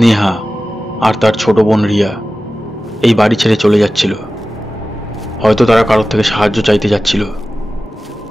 নেহা আর তার ছোট বোন রিয়া এই বাড়ি ছেড়ে চলে যাচ্ছিল। হয়তো তারা কারোর থেকে সাহায্য চাইতে যাচ্ছিল।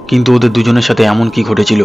কিন্তু ওদের দুজনের সাথে এমন কি ঘটেছিল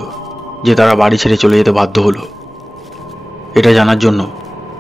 যে তারা বাড়ি ছেড়ে চলে যেতে বাধ্য হলো? এটা জানার জন্য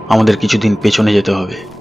আমাদের কিছুদিন পেছনে যেতে হবে।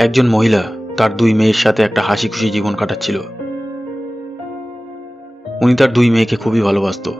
একজন মহিলা তার দুই মেয়ের সাথে একটা হাসি খুশি জীবন কাটাচ্ছিল। উনি তার দুই মেয়েকে খুবই ভালোবাসতো।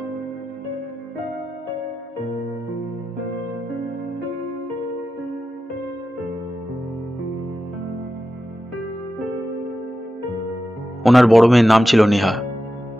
ওনার বড় মেয়ের নাম ছিল নেহা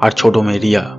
আর ছোট মেয়ে রিয়া।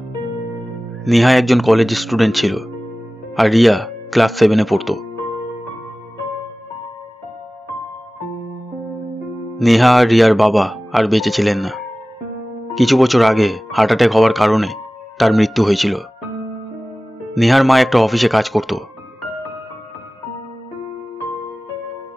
নেহা একজন কলেজ স্টুডেন্ট ছিল আর রিয়া ক্লাস সেভেনে পড়তো। নেহা আর রিয়ার বাবা আর বেঁচে ছিলেন না। কিছু বছর আগে হার্ট অ্যাটাক হওয়ার কারণে তার মৃত্যু হয়েছিল। নেহার মা একটা অফিসে কাজ করত।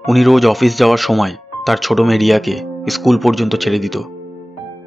উনি রোজ অফিস যাওয়ার সময় তার ছোট মেয়ে রিয়াকে স্কুল পর্যন্ত ছেড়ে দিত।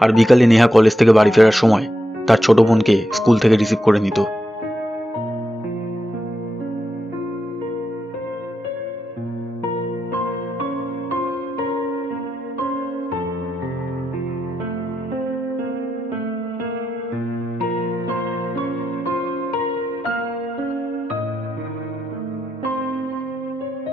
আর বিকালে নেহা কলেজ থেকে বাড়ি ফেরার সময় তার ছোট বোনকে স্কুল থেকে রিসিভ করে নিত।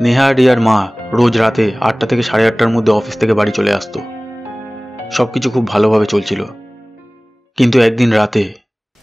নেহা রিয়ার মা রোজ রাতে আটটা থেকে সাড়ে আটটার মধ্যে অফিস থেকে বাড়ি চলে আসতো। সবকিছু খুব ভালোভাবে চলছিল। কিন্তু একদিন রাতে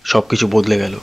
সব কিছু বদলে গেল।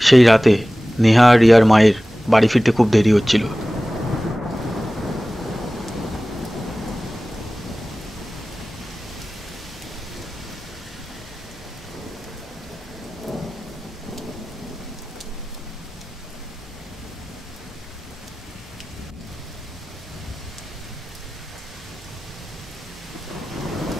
সেই রাতে নেহা আর রিয়ার মায়ের বাড়ি ফিরতে খুব দেরি হচ্ছিল।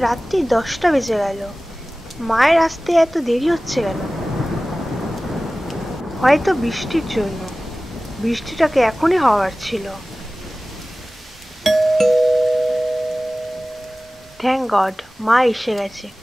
রাত্রি দশটা বেজে গেল। মায়ের আসতে এত দেরি হচ্ছে কেন? হয়তো বৃষ্টির জন্য। বৃষ্টিটাকে এখনই হওয়ার ছিল। থ্যাংক গড মা এসে গেছে।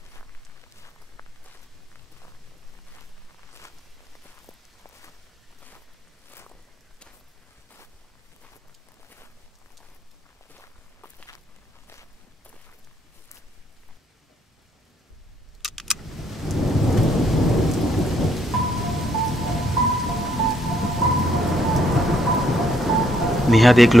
নেহা দেখল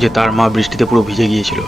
যে তার মা বৃষ্টিতে পুরো ভিজে গিয়েছিল।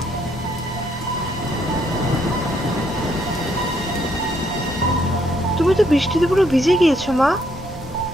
তুমি তো বৃষ্টিতে পুরো ভিজে গিয়েছো মা।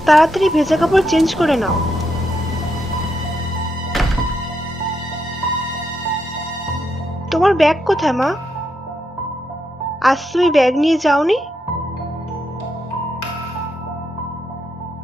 তাড়াতাড়ি ভেজা কাপড় চেঞ্জ করে নাও। তোমার ব্যাগ কোথায় মা? আজ তুমি ব্যাগ নিয়ে যাওনি?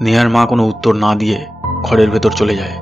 নেহার মা কোনো উত্তর না দিয়ে ঘরের ভেতর চলে যায়।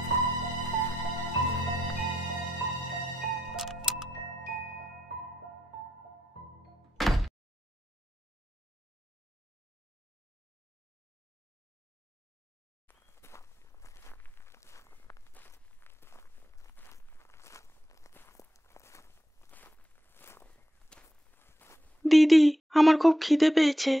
দিদি আমার খুব খিদে পেয়েছে।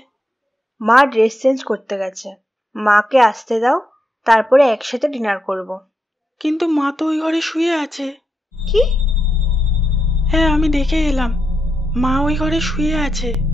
মা ড্রেস চেঞ্জ করতে গেছে। মাকে আসতে দাও তারপরে একসাথে ডিনার করব। কিন্তু মা তো ওই ঘরে শুয়ে আছে। কি? হ্যাঁ আমি দেখে এলাম। মা ওই ঘরে শুয়ে আছে।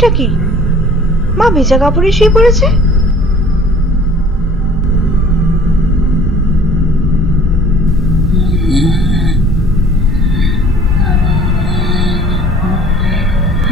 এটা কি? মা ভেজা কাপড়ে শুয়ে পড়েছে?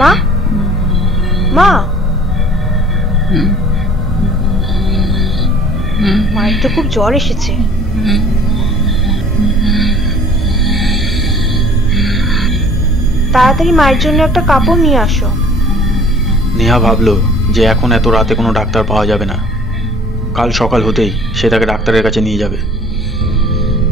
মা? মা? মায়ের তো খুব জ্বর এসেছে। তাড়াতাড়ি মায়ের জন্য একটা কাপড় নিয়ে আসো। নেহা ভাবল যে এখন এত রাতে কোনো ডাক্তার পাওয়া যাবে না। কাল সকাল হতেই সে তাকে ডাক্তারের কাছে নিয়ে যাবে।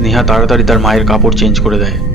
নেহা তাড়াতাড়ি তার মায়ের কাপড় চেঞ্জ করে দেয়।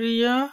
রিয়া?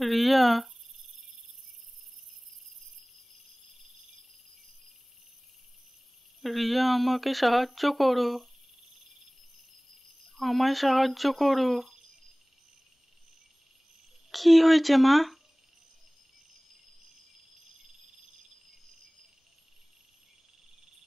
রিয়া? রিয়া, আমাকে সাহায্য করো। আমায় সাহায্য করো। কি হয়েছে, মা?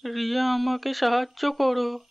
রিয়া, আমাকে সাহায্য করো।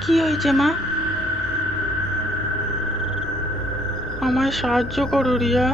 কি হয়েছে মা? আমায় সাহায্য করো রিয়া।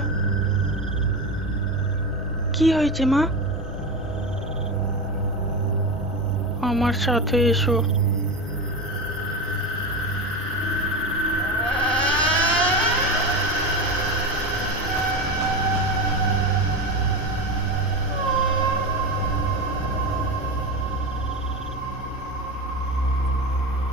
কি হয়েছে মা? আমার সাথে এসো।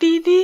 দিদি দিদি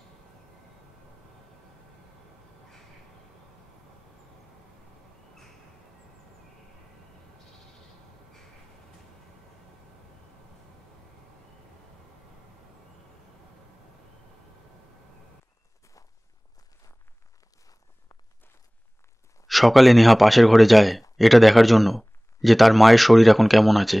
সকালে নেহা পাশের ঘরে যায়, এটা দেখার জন্য, যে তার মায়ের শরীর এখন কেমন আছে।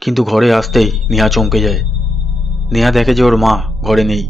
কিন্তু ঘরে আসতেই নেহা চমকে যায়। নেহা দেখে যে ওর মা ঘরে নেই।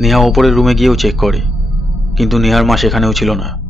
নেহা ওপরের রুমে গিয়েও চেক করে, কিন্তু নেহার মা সেখানেও ছিল না।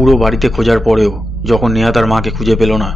পুরো বাড়িতে খোঁজার পরেও যখন নেহা তার মাকে খুঁজে পেল না,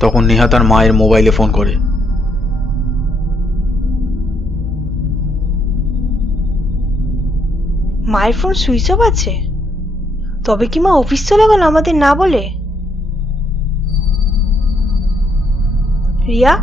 তখন নেহা তার মায়ের মোবাইলে ফোন করে। মায়ের ফোন সুইচ অফ আছে? তবে কি মা অফিস চলে গেল আমাদের না বলে? রিয়া?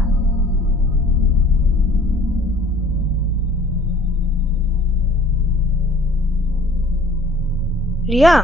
রিয়া?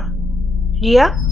রিয়া?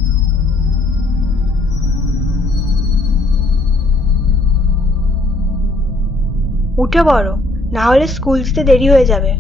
উঠে পড়ো না হলে স্কুল যেতে দেরি হয়ে যাবে।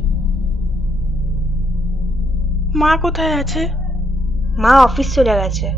মা কোথায় আছে? মা অফিস চলে গেছে।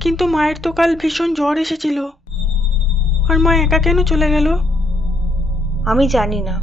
কিন্তু মায়ের তো কাল ভীষণ জ্বর এসেছিল। আর মা একা কেন চলে গেল? আমি জানি না।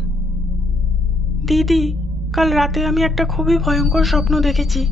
দিদি কাল রাতে আমি একটা খুবই ভয়ঙ্কর স্বপ্ন দেখেছি।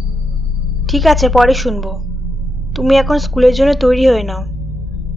ঠিক আছে পরে শুনব। তুমি এখন স্কুলের জন্য তৈরি হয়ে নাও।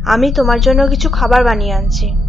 আমি তোমার জন্য কিছু খাবার বানিয়ে আনছি।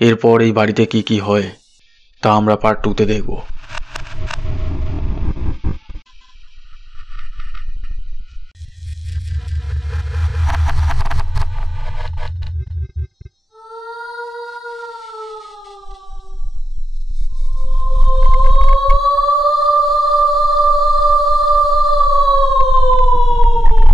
এরপর এই বাড়িতে কি কি হয় তা আমরা পার্ট টুতে দেখব।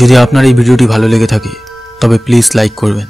যদি আপনার এই ভিডিওটি ভালো লেগে থাকে, তবে প্লিজ লাইক করবেন।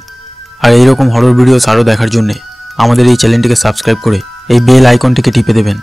আর এইরকম হরর ভিডিওস আরও দেখার জন্যে আমাদের এই চ্যানেলটিকে সাবস্ক্রাইব করে এই বেল আইকনটিকে টিপে দেবেন।